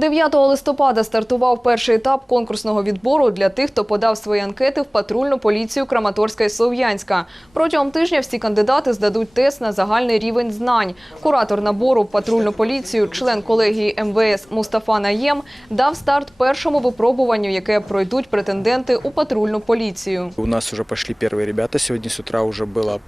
9 листопада стартував перший етап конкурсного відбору для тих, хто подав свої анкети в патрульну поліцію Краматорська і Слов'янська. Протягом тижня всі кандидати здадуть тест на загальний рівень знань. Куратор набору патрульну поліцію, член колегії МВС Мустафа Наєм, дав старт першому випробуванню, яке пройдуть претенденти у патрульну поліцію. У нас уже пошли первые ребята. Сегодня с утра уже было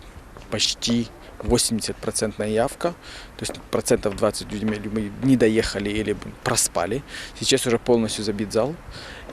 почти 80% явка. То есть процентов 20 людьми мы не доехали или проспали. Сейчас уже полностью забит зал.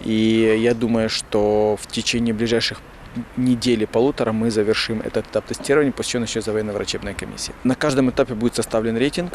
И я думаю, что в течение ближайших недели полутора мы завершим этот этап тестирования, после чего начнется военно-врачебная комиссия. На каждом этапе будет составлен рейтинг,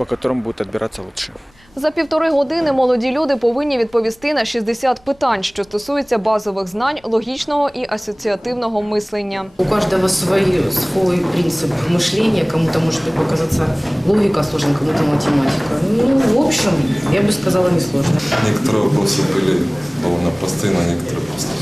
по которому будут отбираться лучшие. За півтори години молоді люди повинні відповісти на 60 питань, що стосуються базових знань, логічного і асоціативного мислення. У каждого свой, свой принцип мышления. Кому-то может быть показаться логика сложной, кому-то математика. Ну, в общем, я бы сказала, не сложно. Некоторые вопросы были довольно простые, на некоторые просто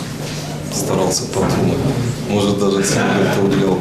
старался подумать. Может, даже тем, кто уделял много внимания.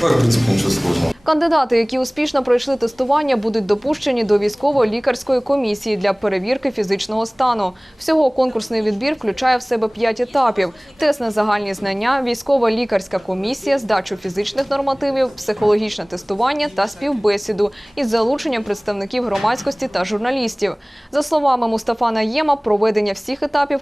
так, в принципе, ничего сложного. Кандидати, які успішно пройшли тестування, будуть допущені до військово-лікарської комісії для перевірки фізичного стану. Всього конкурсний відбір включає в себе п'ять етапів: тест на загальні знання, військово-лікарська комісія, здачу фізичних нормативів, психологічне тестування та співбесіду із залученням представників громадськості та журналістів. За словами Мустафа Наєма, проведення всіх етапів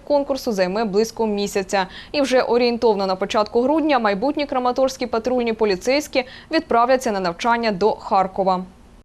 конкурсу займе близько місяця. І вже орієнтовно на початку грудня майбутні краматорські патрульні поліцейські відправляться на навчання до Харкова.